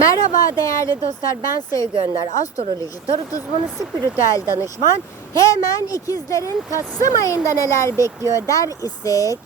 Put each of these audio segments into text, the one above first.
Merhaba değerli dostlar ben Sevgi Önder. Astroloji, tarot uzmanı, spiritüel danışman. Hemen ikizlerin Kasım ayında neler bekliyor der isek.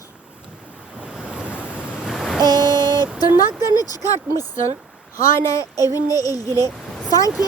Ee, tırnaklarını çıkartmışsın. Hane, evinle ilgili. Sanki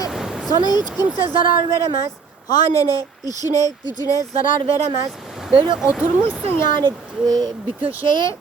sana hiç kimse zarar veremez. Hanene, işine, gücüne zarar veremez. Böyle oturmuşsun yani e, bir köşeye.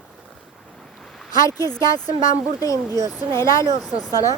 Herkes gelsin ben buradayım diyorsun. Helal olsun sana.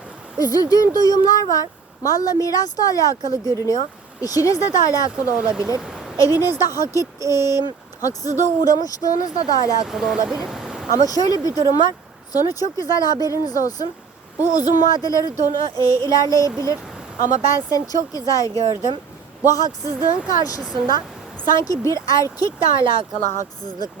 Üzüldüğün duyumlar var. Malla mirasla alakalı görünüyor. İşinizle de alakalı olabilir. Evinizde hak et, e, haksızlığa uğramışlığınızla da alakalı olabilir. Ama şöyle bir durum var. Sonu çok güzel haberiniz olsun. Bu uzun vadeleri donu, e, ilerleyebilir. Ama ben seni çok güzel gördüm. Bu haksızlığın karşısında sanki bir erkekle alakalı haksızlık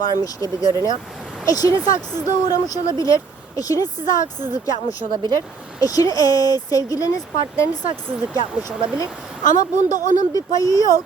varmış gibi görünüyor. Eşiniz haksızlığa uğramış olabilir. Eşiniz size haksızlık yapmış olabilir. Eşini, e, sevgiliniz, partneriniz haksızlık yapmış olabilir. Ama bunda onun bir payı yok.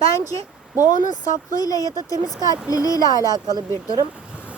Bence bu onun saflığıyla ya da temiz kalpliliğiyle alakalı bir durum.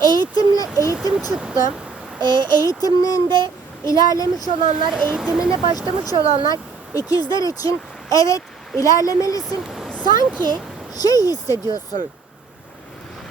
Eğitimle eğitim çıktı. E, eğitiminde ilerlemiş olanlar, eğitimine başlamış olanlar ikizler için evet ilerlemelisin. Sanki şey hissediyorsun.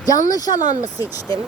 Yanlış alan mı seçtim?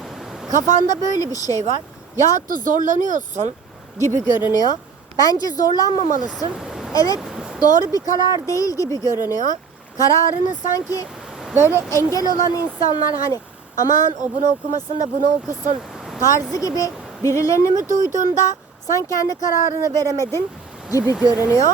Kafanda böyle bir şey var. Yahut da zorlanıyorsun gibi görünüyor. Bence zorlanmamalısın. Evet doğru bir karar değil gibi görünüyor. Kararını sanki böyle engel olan insanlar hani aman o bunu okumasın da bunu okusun tarzı gibi birilerini mi duyduğunda sen kendi kararını veremedin gibi görünüyor.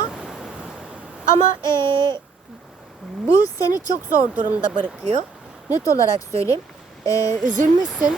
Ama eee, bu seni çok zor durumda bırakıyor. Net olarak söyleyeyim. Eee, üzülmüşsün,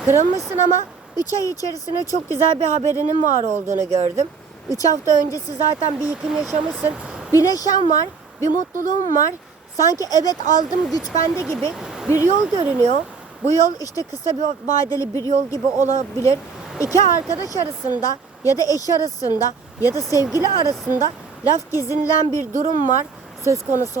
kırılmışsın ama 3 ay içerisinde çok güzel bir haberinin var olduğunu gördüm. 3 hafta öncesi zaten bir yıkım yaşamışsın. Bir neşen var, bir mutluluğun var. Sanki evet aldım güç bende gibi bir yol görünüyor. Bu yol işte kısa bir vadeli bir yol gibi olabilir. İki arkadaş arasında ya da eş arasında ya da sevgili arasında laf gizlenilen bir durum var söz konusu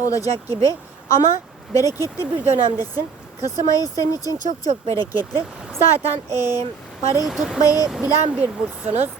olacak gibi. Ama bereketli bir dönemdesin. Kasım ayı senin için çok çok bereketli. Zaten eee, parayı tutmayı bilen bir burçsunuz.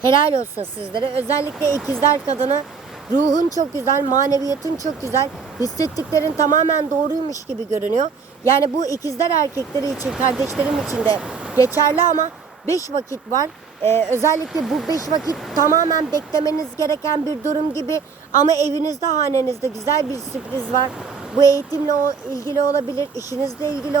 Helal olsun sizlere. Özellikle ikizler kadını ruhun çok güzel, maneviyatın çok güzel. Hissettiklerin tamamen doğruymuş gibi görünüyor. Yani bu ikizler erkekleri için, kardeşlerim için de geçerli ama 5 vakit var. Ee, özellikle bu 5 vakit tamamen beklemeniz gereken bir durum gibi ama evinizde, hanenizde güzel bir sürpriz var. Bu eğitimle ilgili olabilir, işinizle ilgili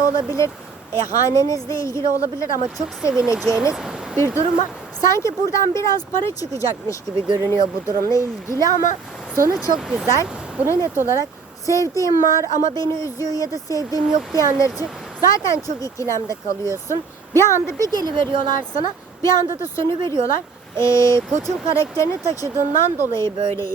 olabilir, e, hanenizle ilgili olabilir ama çok sevineceğiniz bir durum var. Sanki buradan biraz para çıkacakmış gibi görünüyor bu durumla ilgili ama sonu çok güzel. Bunu net olarak sevdiğim var ama beni üzüyor ya da sevdiğim yok diyenler için zaten çok ikilemde kalıyorsun. Bir anda bir geliveriyorlar sana bir anda da sönüveriyorlar. Ee, koçun karakterini taşıdığından dolayı böyle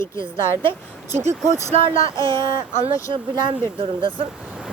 ikizlerde. Çünkü koçlarla e, anlaşabilen bir durumdasın.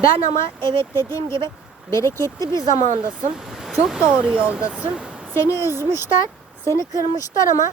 Ben ama evet dediğim gibi bereketli bir zamandasın. Çok doğru yoldasın. Seni üzmüşler, seni kırmışlar ama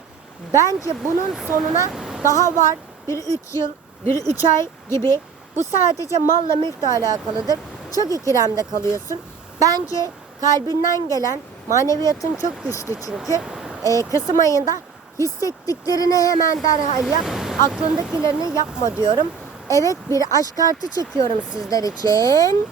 bence bunun sonuna daha var. Bir üç yıl, bir üç ay gibi. Bu sadece malla mülkle alakalıdır. Çok ikilemde kalıyorsun. Bence kalbinden gelen maneviyatın çok güçlü çünkü. Ee, Kasım ayında hissettiklerini hemen derhal yap. Aklındakilerini yapma diyorum. Evet bir aşk kartı çekiyorum sizler için.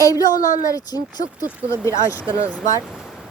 Evli olanlar için çok tutkulu bir aşkınız var.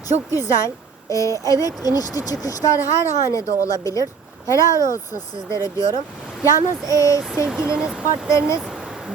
Çok güzel. Ee, evet inişli çıkışlar her hanede olabilir. Helal olsun sizlere diyorum. Yalnız e, sevgiliniz, partneriniz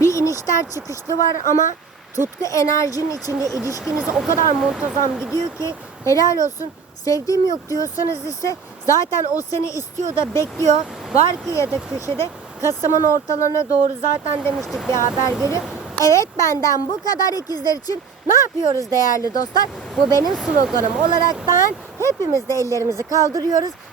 bir inişler çıkışlı var ama tutku enerjinin içinde ilişkiniz o kadar muntazam gidiyor ki helal olsun. Sevdiğim yok diyorsanız ise zaten o seni istiyor da bekliyor. Var ki ya da köşede Kasım'ın ortalarına doğru zaten demiştik bir haber geliyor. Evet benden bu kadar ikizler için ne yapıyoruz değerli dostlar? Bu benim sloganım olaraktan hepimiz de ellerimizi kaldırıyoruz.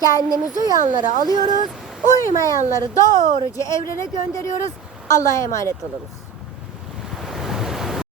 Kendimizi uyanlara alıyoruz. Uymayanları doğruca evrene gönderiyoruz. Allah'a emanet olunuz.